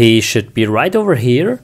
He should be right over here.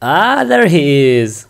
Ah, there he is.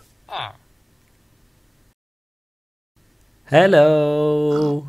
Hello.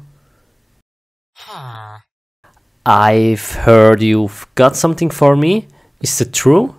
I've heard you've got something for me. Is it true?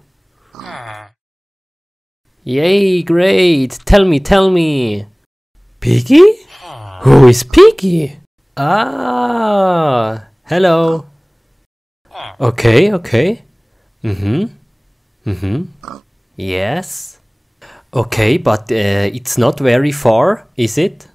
Yay, great. Tell me, tell me. Piggy? Who is Piggy? Ah, hello. Okay, okay. Mm-hmm. Mm-hmm. Yes. Okay, but uh, it's not very far, is it?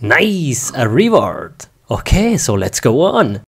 Nice, a reward. Okay, so let's go on.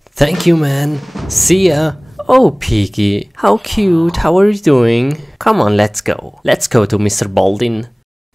Thank you, man. See ya. Oh, Piggy, how cute. How are you doing? Come on, let's go. Let's go to Mr. Baldin.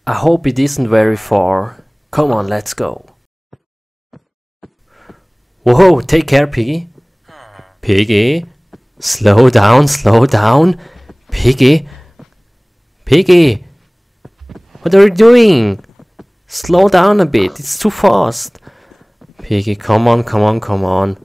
I hope it isn't very far. Come on, let's go. Whoa, take care, Piggy. Piggy, slow down, slow down. Piggy, Piggy, what are you doing? Slow down a bit, it's too fast. Piggy, come on, come on, come on.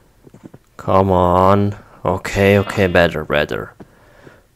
Come on. Okay, okay, better, better.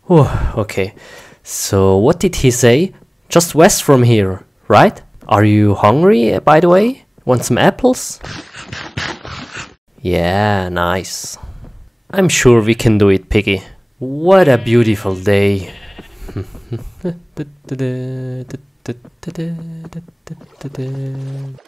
Whew, okay. So, what did he say? Just west from here, right? Are you hungry, by the way? Want some apples? Yeah, nice. I'm sure we can do it, Piggy. What a beautiful day.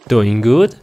Doing good?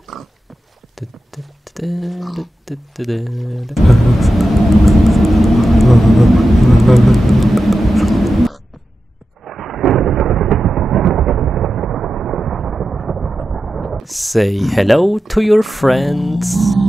Say hello to your friends.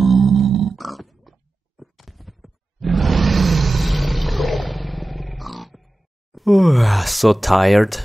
So tired.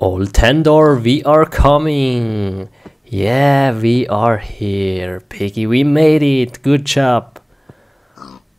Old Tendor, we are coming. Yeah, we are here. Piggy, we made it. Good job.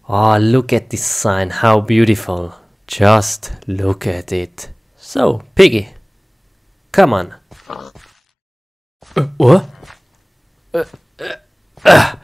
Oh, look at this sign. How beautiful. Just look at it. So, Piggy, come on. Uh, what? Uh, uh, uh,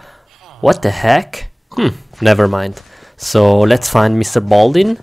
what the heck? Hmm, never mind. So let's find Mr. Baldin.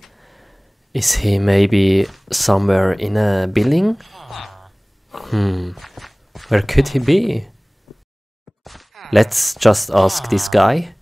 Is he maybe somewhere in a building? Hmm, where could he be? Let's just ask this guy.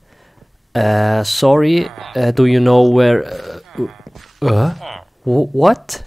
Uh, sorry, uh, do you know where... Uh, uh, what?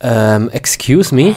Um, excuse me?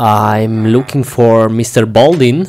I'm looking for Mr. Baldin.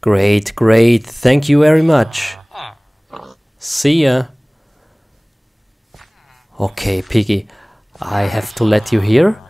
Great, great, thank you very much. See ya. Okay, Piggy, I have to let you here.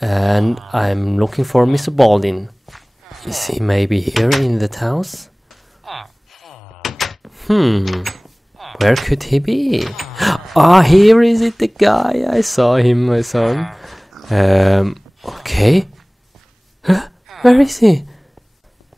And I'm looking for Mr. Baldin. Is he maybe here in that house? Hmm, where could he be? Ah, here is it, the guy. I saw him, I saw him. Um, okay. Huh? Where is he?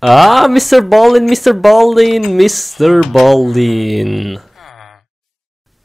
Ah, Mr. Baldin, Mr. Baldin, Mr. Baldin.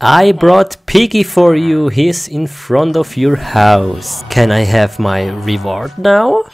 I brought Piggy for you. He's in front of your house. Can I have my reward now?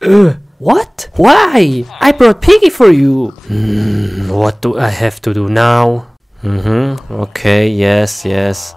Uh, what? Why? I brought Piggy for you. Hmm, what do I have to do now? Mm-hmm. Okay, yes, yes.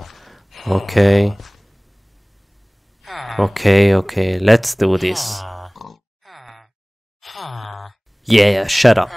Okay. Okay, okay, let's do this. Yeah, shut up.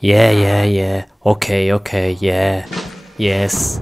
Yeah, yeah, yeah. Okay, okay, yeah. Yes.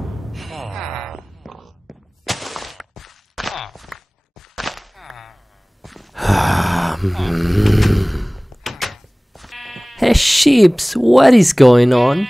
Hey sheeps, what is going on?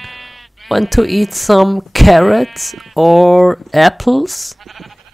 Want to eat some carrots or apples?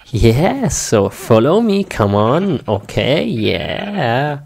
Yeah, so follow me, come on, okay, yeah.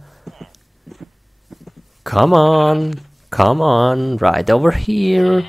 Come on, come on, right over here.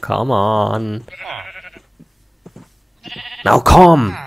Come on. Now come!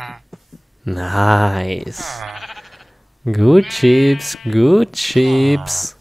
Nice. Good chips, good chips.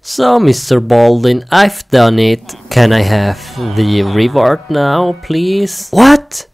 So, Mr. Baldin, I've done it. Can I have the reward now, please? What?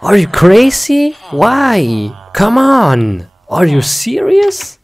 Are you crazy? Why? Come on! Are you serious?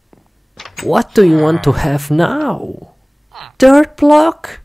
What do you want to have now? Dirt block?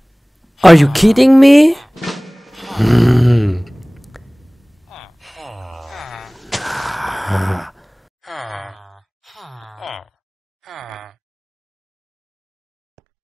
Are you kidding me? Hmm.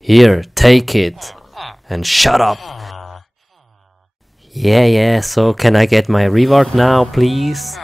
Here, take it. And shut up. Yeah, yeah, so can I get my reward now, please?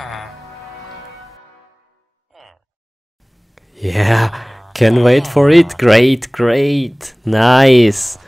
Yeah, can wait for it. Great, great. Nice.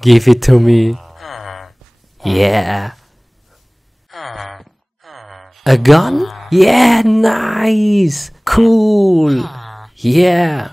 Give it to me. Yeah. A gun? Yeah, nice. Cool. Yeah.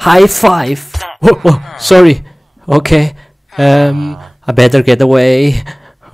High five. Oh, oh, sorry. Okay. Um, I better get away.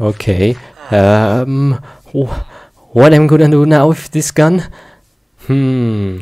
Okay. Um, wh- what am I gonna do now with this gun? Hmm.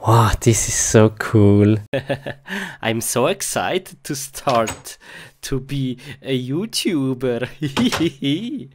Wow, this is so cool. I'm so excited to start to be a YouTuber.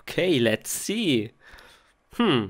okay, let's see. Hmm.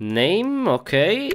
Name, okay.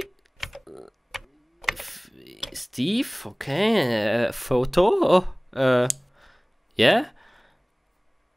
Steve, okay. Uh, photo, oh, uh, yeah.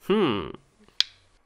Hmm.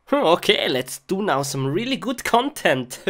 Hmm, Okay, let's do now some really good content.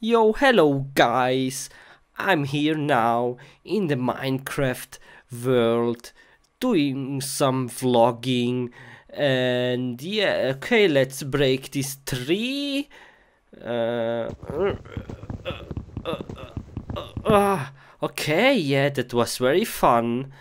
Yo, hello guys. I'm here now in the Minecraft world doing some vlogging and yeah, okay, let's break this tree. Uh, uh, okay, yeah, that was very fun.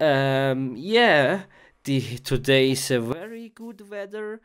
Um, yeah, the today is a very good weather,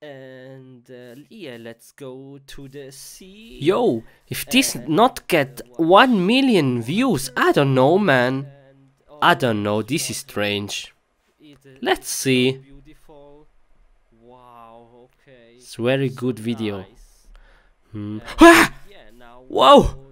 and uh, yeah, let's go to the sea. Yo, if this not get one million views, I don't know, man. I don't know. This is strange. Let's see. Wow, okay. It's very good video. Hmm. Ah! Whoa!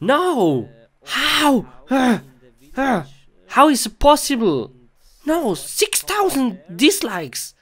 No! How? Ah! Ah! How is it possible? No, 6,000 dislikes!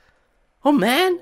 Oh man!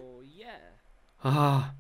Ah.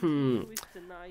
Hmm.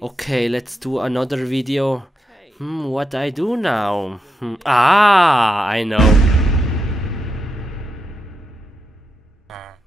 Okay, let's do another video. Hmm, what I do now? Hmm. Ah, I know.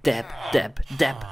Dab, dab, dab,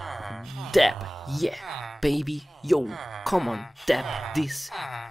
dab. Yeah, baby. Yo, come on, dab this.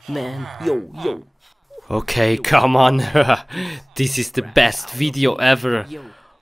Man, yo, yo. Okay, come on. this is the best video ever.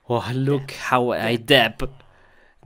Oh, look how I dab.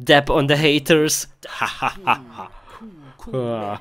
Dab on the haters. Ha ha ha ha.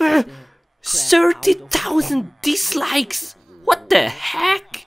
Ah. 30,000 dislikes! What the heck?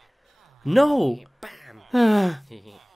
No!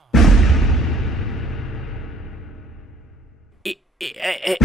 I-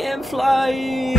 am flying!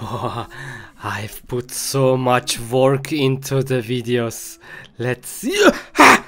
Oh, I've put so much work into the videos. Let's see.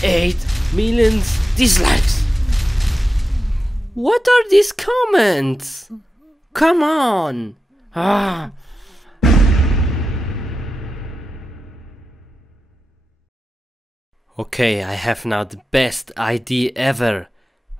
Thirty-eight million dislikes. What are these comments? Come on. Ah. Okay, I have now the best idea ever.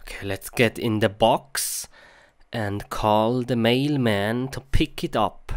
Okay, let's get in the box and call the mailman to pick it up.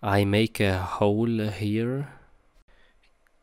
I make a hole here.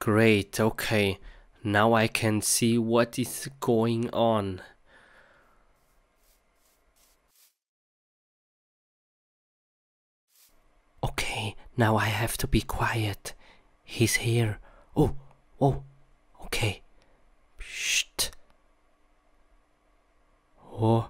Great, okay. Now I can see what is going on. Okay, now I have to be quiet. He's here. Oh, oh, okay. Shh. Oh,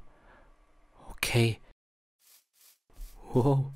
okay. Whoa,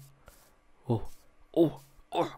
oh, oh, oh,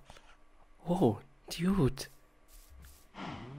oh, dude.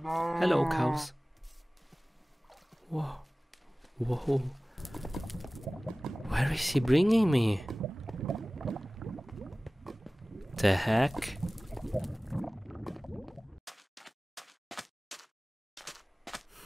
Hello, cows. Whoa, whoa. Where is he bringing me? The heck?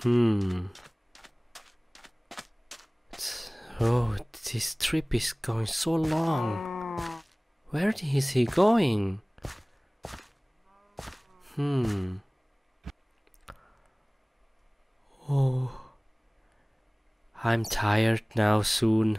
Hmm. Oh, this trip is going so long. Where is he going? Hmm. Oh. I'm tired now soon.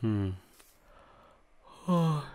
Hmm. Oh.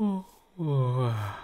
Oh. oh.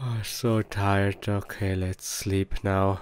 Oh, so tired. Okay, let's sleep now.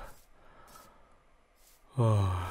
Oh.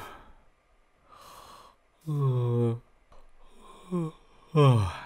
Oh. Oh. oh.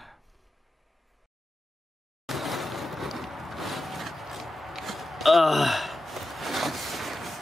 Ah.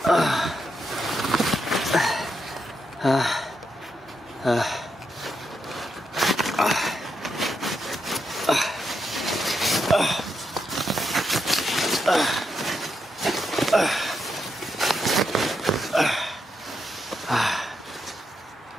Ah. Ah.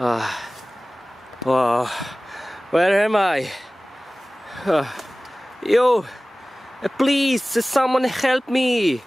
Ah. Wow, where am I? Uh, yo, someone help me.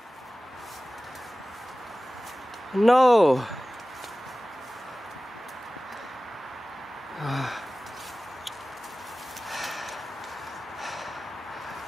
No.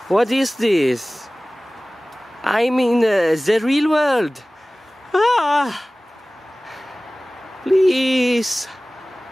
What is this? I'm in uh, the real world. Ah! Please.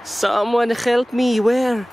Someone help me, where?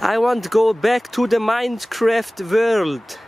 I want to go back to the Minecraft world.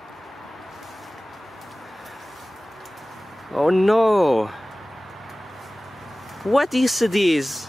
Oh no. What is this?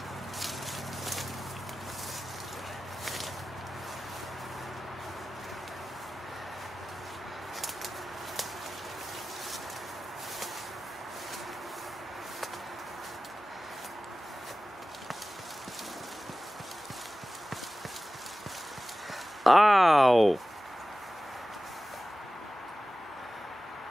Ow!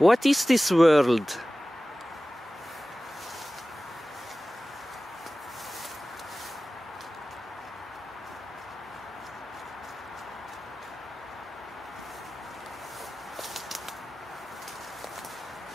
What is this world?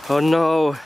Oh no,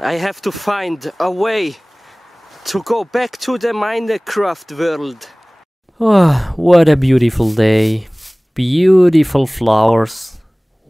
I have to find a way to go back to the Minecraft world. Oh, what a beautiful day. Beautiful flowers.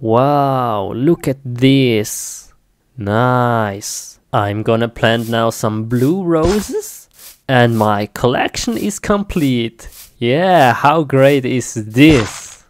Wow, look at this. Nice. I'm gonna plant now some blue roses and my collection is complete. Yeah, how great is this?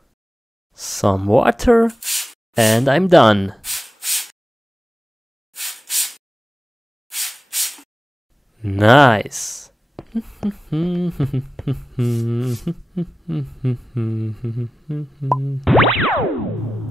Some water and I'm done. Nice.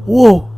Whoa!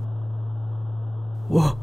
Whoa!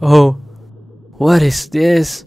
Oh! What is this?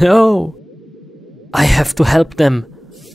No! I have to help them!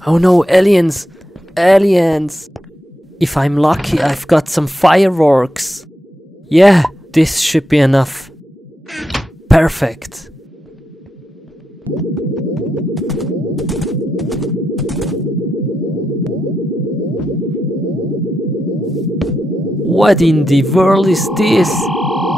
Oh no, aliens! Aliens! If I'm lucky, I've got some fireworks! Yeah, this should be enough. Perfect! What in the world is this?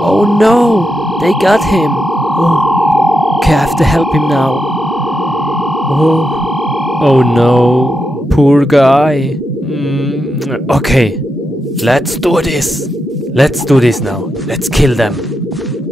Oh no! They got him! Oh, okay, I have to help him now. Oh, oh no, poor guy. Mm, okay, let's do this. Let's do this now. Let's kill them.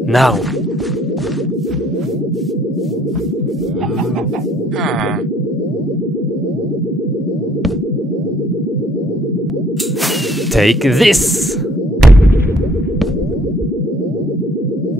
Now. Take this!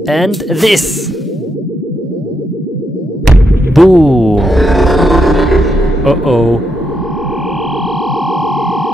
And this! Boom! Uh-oh.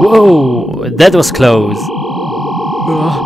Whoa! That was close! Uh,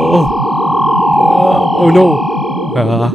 oh! Uh, oh no! Uh,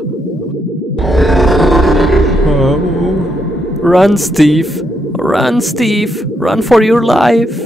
run, Steve! Run, Steve! Run for your life!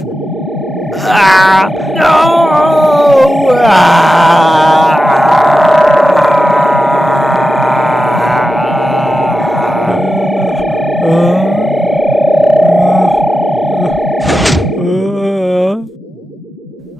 Ah, no! Ah!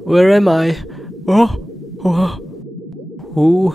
Where am I? Oh, oh, who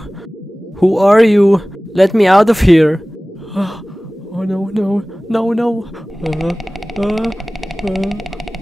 Who are you? Let me out of here. Oh no, no, no, no. Uh, uh, uh,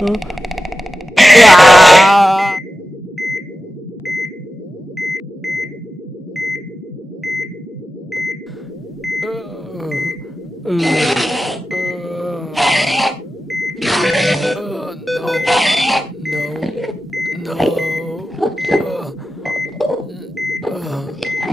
uh. Ah!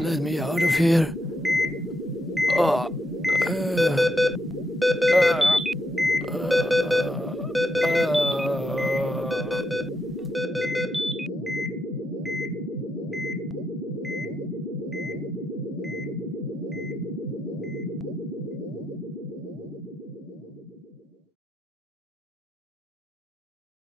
Let me out of here.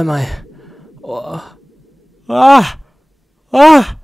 Am I? Oh, ah, ah,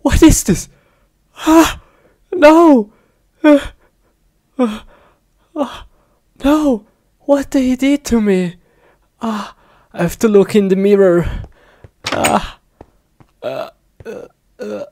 what is this? Ah, no, uh, uh, uh, no, what they did to me? Ah, I have to look in the mirror. Ah, uh, uh, uh.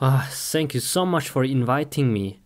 Ah, thank you so much for inviting me.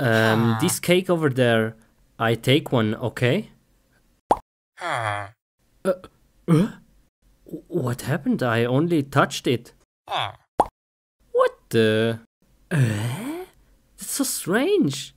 Um, this cake over there, I take one, okay? Uh, uh? What happened? I only touched it. What the? Uh? That's so strange.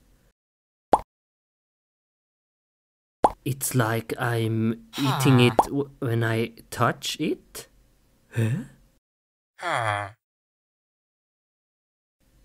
It's like I'm eating it w- when I touch it? Huh?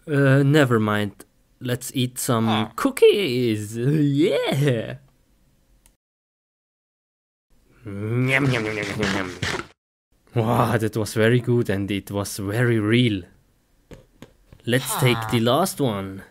Uh, never mind. Let's eat some cookies. Yeah. Yum, yum, yum, yum, yum. Wow, that was very good and it was very real. Let's take the last one.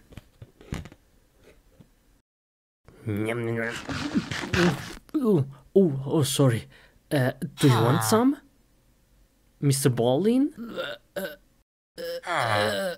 Oh, oh, oh, sorry. Uh, do you want some? Mr. Baldwin? Uh, uh, uh,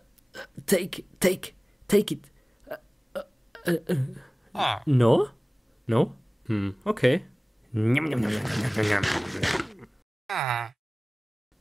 take, take, take it. Uh, uh, uh, uh. No? No? Hmm, okay. Yum.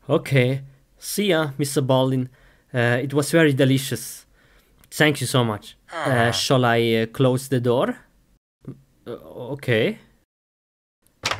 Okay. See ya, Mr. Baldwin. Uh, it was very delicious. Thank you so much. Uh, shall I uh, close the door? Okay.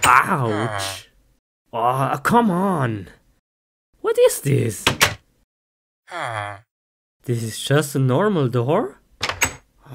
Ouch! Oh, come on! What is this? This is just a normal door?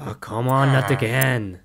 Oh, come on, not again.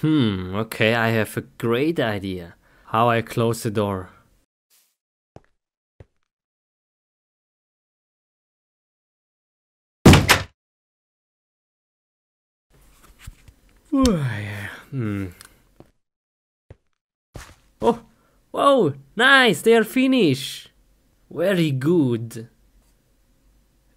Hmm, okay, I have a great idea. How I close the door. hmm. Oh, whoa, nice, they are finished. Very good.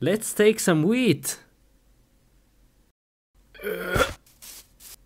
Let's take some wheat.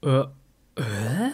Uh, uh?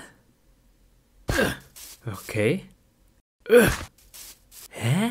Okay. Uh, huh?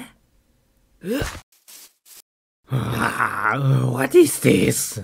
What is this?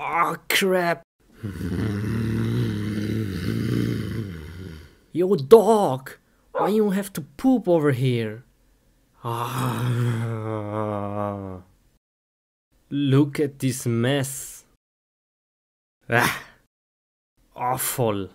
Oh crap! Yo dog! Why you have to poop over here? Ah. Look at this mess. Ah. Awful.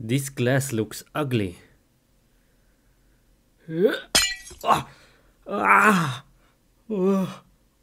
This glass looks ugly. Ah. Ah. Oh.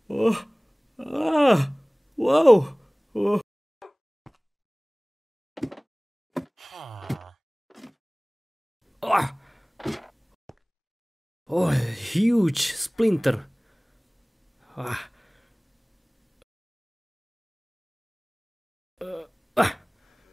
Oh. Ah. Whoa! Whoa. Ah. Oh, huge splinter. Ah. Uh, ah.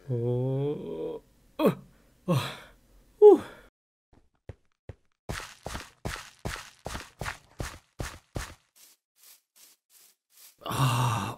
Oh. Oh. Oh.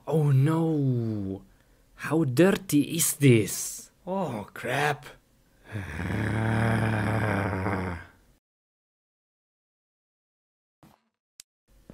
Ooh. How dirty is this? Oh crap.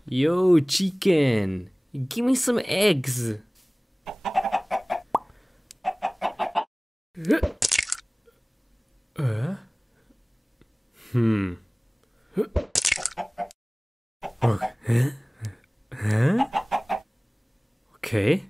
Yo, chicken, give me some eggs. Uh? Hmm. Okay. Huh? Okay.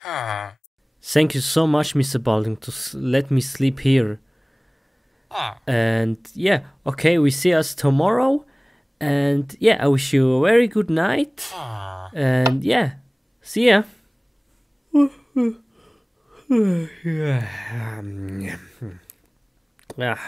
Hmm. Thank you so much, Mr. Balding, to s- let me sleep here. Hmm. And yeah, okay, we see us tomorrow. And yeah, I wish you a very good night. Hmm. And yeah, see ya. Ah.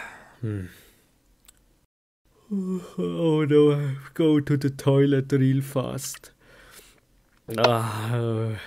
Oh no, I have to go to the toilet real fast. Ah.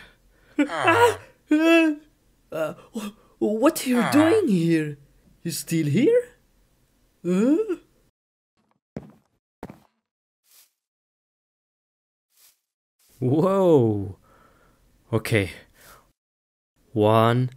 Uh, what are you doing here? You still here? Huh? Whoa. Okay. One,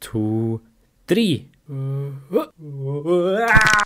two, three. Uh, uh,